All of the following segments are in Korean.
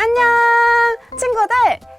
안녕. 친구들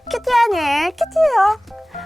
큐티아니의 큐티예요.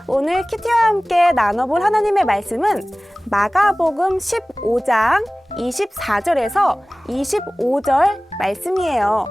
오늘 큐티와 함께 나눠볼 하나님의 말씀은 마가복음 15장 24절에서 25절 말씀이에요.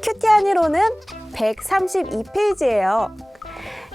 큐티아니로는 132페이지예요.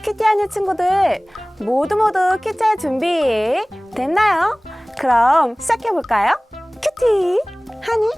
큐티아니 친구들 모두 모두 큐티할 준비 됐나요? 그럼 시작해볼까요? 큐티 하니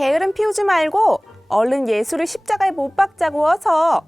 게으름 피우지 말고 얼른 예수를 십자가에 못 박자고 어서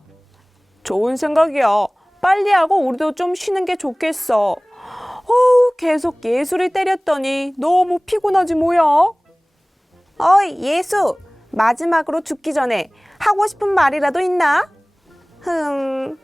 좋은 생각이야 빨리 하고 우리도 좀 쉬는 게 좋겠어 어우 계속 예수를 때렸더니 너무 피곤하지 뭐야 어이 예수 마지막으로 죽기 전에 하고 싶은 말이라도 있나? 흠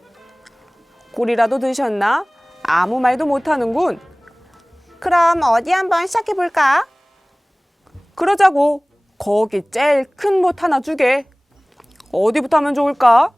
꿀이라도 드셨나? 아무 말도 못하는군. 그럼 어디 한번 시작해 볼까? 그러자고. 거기 제일 큰 못 하나 주게. 어디부터 하면 좋을까?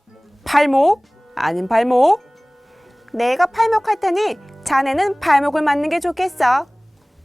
팔목? 아닌 발목? 내가 팔목 할 테니 자네는 발목을 맞는 게 좋겠어.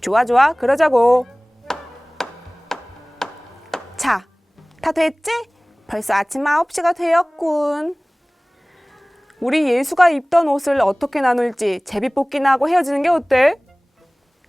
좋아 좋아 그러자고. 자, 다 됐지? 벌써 아침 9시가 되었군. 우리 예수가 입던 옷을 어떻게 나눌지 제비뽑기나 하고 헤어지는 게 어때?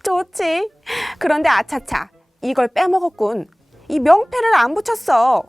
좋지. 그런데 아차차, 이걸 빼먹었군. 이 명패를 안 붙였어.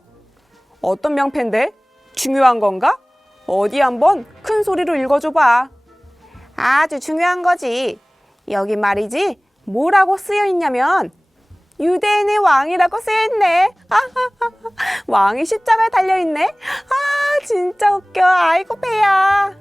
어떤 명패인데? 중요한 건가? 어디 한번 큰 소리로 읽어줘봐. 아주 중요한 거지. 여기 말이지, 뭐라고 쓰여 있냐면, 유대인의 왕이라고 쓰여 있네. 왕이 십자가에 달려 있네. 아, 진짜 웃겨. 아이고 배야.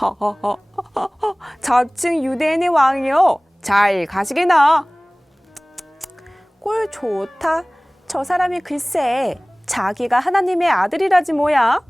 허허허. 저층 유대인의 왕이요. 잘 가시게나. 꼴 좋다. 저 사람이 글쎄 자기가 하나님의 아들이라지 뭐야.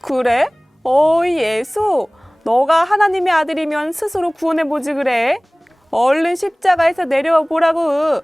그래? 어이 예수. 너가 하나님의 아들이면 스스로 구원해 보지 그래. 얼른 십자가에서 내려와 보라고.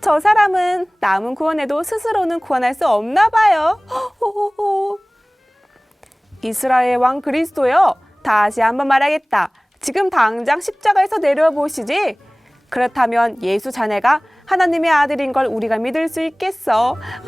저 사람은 남은 구원해도 스스로는 구원할 수 없나 봐요. 호호호. 이스라엘 왕 그리스도요. 다시 한번 말하겠다. 지금 당장 십자가에서 내려와 보시지. 그렇다면 예수 자네가 하나님의 아들인 걸 우리가 믿을 수 있겠어.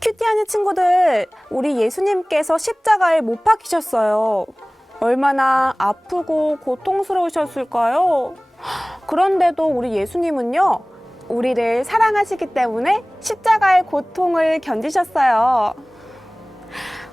큐티하는 친구들, 우리 예수님께서 십자가에 못 박히셨어요. 얼마나 아프고 고통스러우셨을까요? 그런데도 우리 예수님은요, 우리를 사랑하시기 때문에 십자가의 고통을 견디셨어요.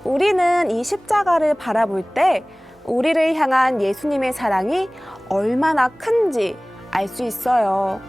우리는 이 십자가를 바라볼 때 우리를 향한 예수님의 사랑이 얼마나 큰지 알 수 있어요.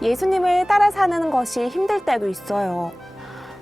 예수님을 따라 사는 것이 힘들 때도 있어요.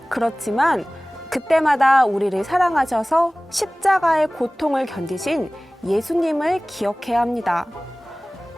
그렇지만 그때마다 우리를 사랑하셔서 십자가의 고통을 견디신 예수님을 기억해야 합니다.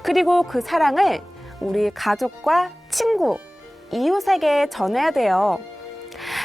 그리고 그 사랑을 우리 가족과 친구, 이웃에게 전해야 돼요.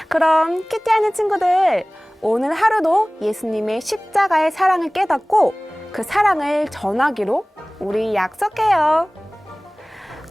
그럼 큐티하는 친구들, 오늘 하루도 예수님의 십자가의 사랑을 깨닫고 그 사랑을 전하기로 우리 약속해요.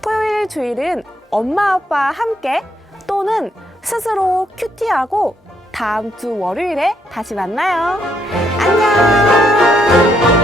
토요일 주일은 엄마 아빠 함께 또는 스스로 큐티하고 다음 주 월요일에 다시 만나요. 안녕!